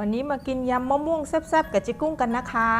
วันนี้มากินยำมะม่วงแซ่บๆกับเจ๊กุ้งกันนะคะ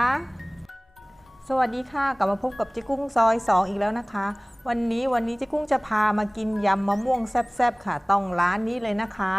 สวัสดีค่ะกลับมาพบกับเจ๊กุ้งซอย 2 อีกแล้วนะคะ วันนี้วันนี้เจ๊กุ้งจะพามากินยำมะม่วงแซ่บๆค่ะ ต้องร้านนี้เลยนะคะ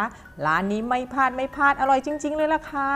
ร้านนี้ไม่พลาดไม่พลาดอร่อยจริง ๆ เลยล่ะค่ะ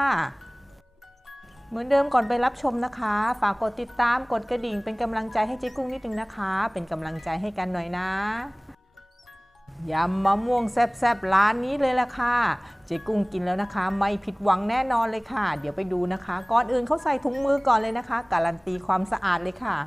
เหมือนเดิมก่อนไปรับชมนะคะ ฝากกดติดตามกดกระดิ่งเป็นกำลังใจให้เจ๊กุ้งนิดนึงนะคะ เป็นกำลังใจให้กันหน่อยนะ ยำมะม่วงแซ่บๆร้านนี้เลยล่ะค่ะ เจ๊กุ้งกินแล้วนะคะ ไม่ผิดหวังแน่นอนเลยค่ะ เดี๋ยวไปดูนะคะ ก่อนอื่นเขาใส่ถุงมือก่อนเลยนะคะ การันตีความสะอาดเลยค่ะ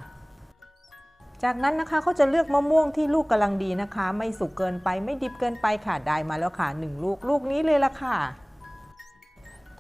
จากนั้นนะคะเขาจะเลือกมะม่วงที่ลูกกำลังดีนะคะ ไม่สุกเกินไปไม่ดิบเกินไปค่ะได้มาแล้วค่ะหนึ่งลูกลูกนี้เลยล่ะค่ะ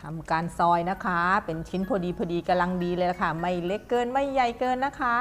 ทำการซอยนะคะ เป็นชิ้นพอดีพอดีกำลังดีเลยล่ะค่ะ ไม่เล็กเกินไม่ใหญ่เกินนะคะ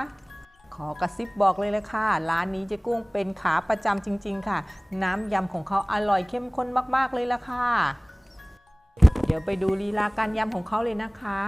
ขอกระซิบบอกเลยเลยค่ะ ร้านนี้เจ๊กุ้งเป็นขาประจำจริง ๆ ค่ะ น้ำยำของเขาอร่อยเข้มข้นมากๆเลยละค่ะ เดี๋ยวไปดูลีลาการยำของเขาเลยนะคะ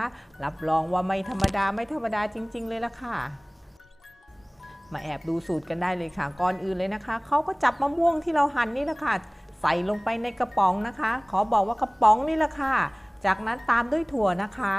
รับรองว่าไม่ธรรมดาไม่ธรรมดาจริง ๆ เลยละค่ะมาแอบดูสูตรกันได้เลยค่ะ ก่อนอื่นเลยนะคะ เขาก็จับมะม่วงที่เราหั่นนี่แหละค่ะ ใส่ลงไปในกระป๋องนะคะ ขอบอกว่ากระป๋องนี่แหละค่ะ จากนั้นตามด้วยถั่วนะคะ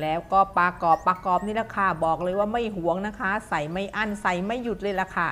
แล้วก็ปลากรอบปลากรอบนี่แหละค่ะบอกเลยว่าไม่หวงนะคะ ใส่ไม่อั้นใส่ไม่หยุดเลยละค่ะ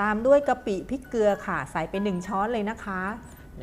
ตามด้วยกะปิพริกเกลือค่ะ ใส่ไปหนึ่งช้อนเลยนะคะ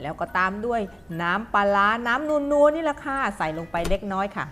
แล้วก็ตามด้วยน้ำปลาร้าน้ำนัวๆนี่แหละค่ะ ใส่ลงไปเล็กน้อยค่ะ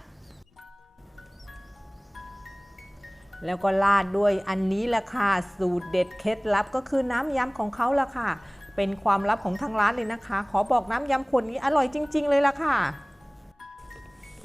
แล้วก็ราดด้วยอันนี้ละค่ะสูตรเด็ดเคล็ดลับก็คือน้ำยำของเขาละค่ะ เป็นความลับของทางร้านเลยนะคะ ขอบอกน้ำยำขวดนี้อร่อยจริง ๆ เลยละค่ะ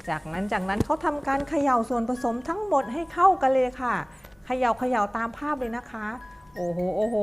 จากนั้นจากนั้นเขาทำการเขย่าส่วนผสมทั้งหมดให้เข้ากันเลยค่ะเขย่าเขย่าตามภาพเลยนะคะ โอ้โหโอ้โห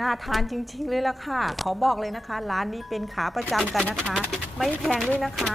น่าทานจริง ๆ เลยละค่ะ ขอบอกเลยนะคะ ร้านนี้เป็นขาประจำกันนะคะ ไม่แพงด้วยนะคะ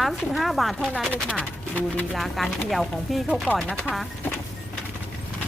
35 บาทเท่านั้นเลยค่ะ ดูลีลาการเขย่าของพี่เขาก่อนนะคะ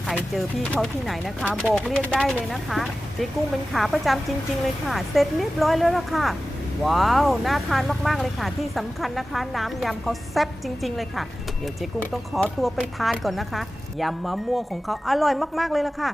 ใครเจอพี่เขาที่ไหนนะคะโบกเรียกได้เลยนะคะเจ๊กุ้งเป็นขาประจำจริง ๆ เลยค่ะ เสร็จเรียบร้อยแล้วล่ะค่ะ ว้าว น่าทานมาก ๆ เลยค่ะ ที่สำคัญนะคะ น้ำยำเขาแซ่บจริง ๆ เลยค่ะ เดี๋ยวเจ๊กุ้งต้องขอตัวไปทานก่อนนะคะ ยำมะม่วงของเขาอร่อยมาก ๆ เลยล่ะค่ะ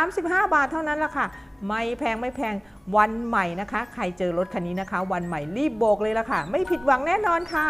35 บาทเท่านั้นล่ะค่ะ ไม่แพงไม่แพง วันใหม่นะคะ ใครเจอรถคันนี้นะคะ วันใหม่รีบโบกเลยล่ะค่ะ ไม่ผิดหวังแน่นอนค่ะ